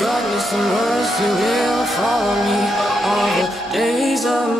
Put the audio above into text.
Got me some words to will follow me. All the days of my